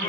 Too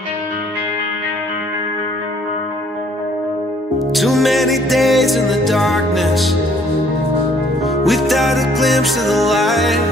many days in the darkness without a glimpse of the light.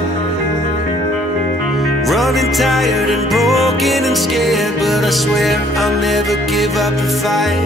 Running tired and broken and scared, but I swear I'll never give up the fight.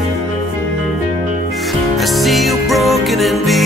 I see you broken and beat,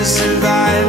to survive.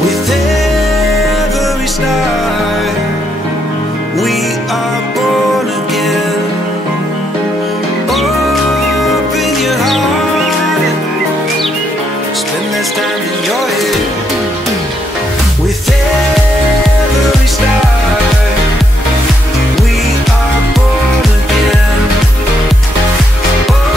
With every star, we are born again. Open your heart, spend less time in your head.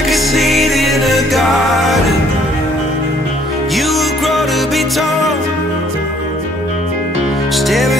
Like a seed in a garden, you will grow to be tall. Staring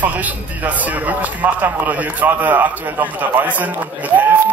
Helferinnen, die das hier möglich gemacht haben oder hier gerade aktuell noch mit dabei sind und mithelfen.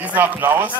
Riesen Applaus.